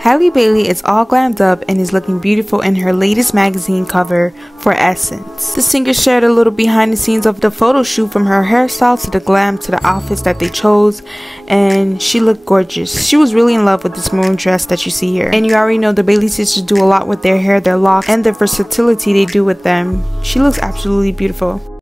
Halle Bailey is all glammed up and is looking beautiful in her latest magazine cover for Essence. The singer shared a little behind the scenes of the photo shoot from her hairstyle to the glam to the outfits that they chose and she looked gorgeous. She was really in love with this maroon dress that you see here. And you already know the Bailey sisters do a lot with their hair, their locks, and the versatility they do with them. She looks absolutely beautiful.